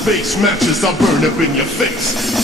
space matches, I burn up in your face.